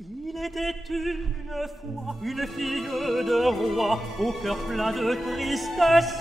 Il était une fois une fille de roi au cœur plein de tristesse.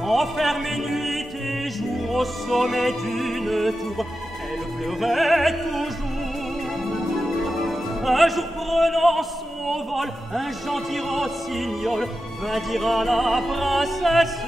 Enfermée nuit et jour au sommet d'une tour elle pleurait toujours. Un jour prenant son vol un gentil rossignol vint dire à la princesse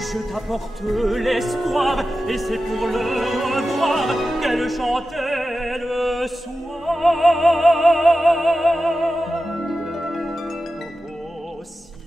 je t'apporte l'espoir et c'est pour le revoir qu'elle chantait le soir Rossignol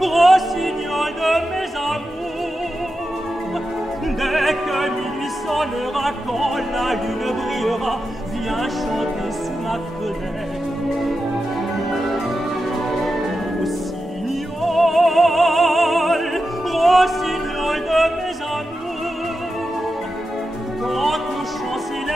Rossignol de mes amours dès que minuit sonnera quand la lune brillera viens chanter sous ma fenêtre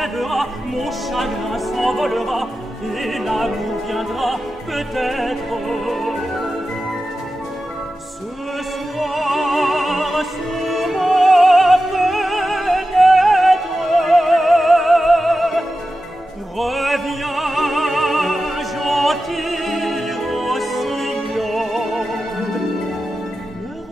s'élèvera, mon chagrin s'envolera, et l'amour viendra peut-être.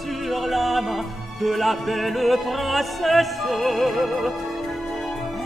Sur la main de la belle princesse.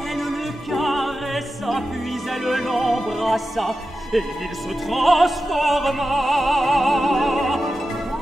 Elle le caressa, puis elle l'embrassa, et il se transforma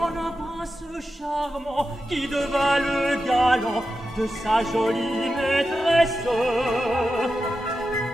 en un prince charmant qui devint le galant de sa jolie maîtresse.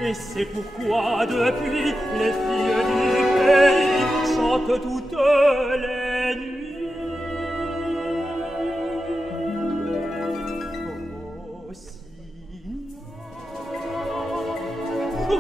Et c'est pourquoi depuis les filles du pays chantent toutes les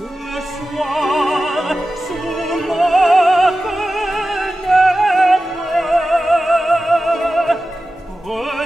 Oh,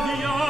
the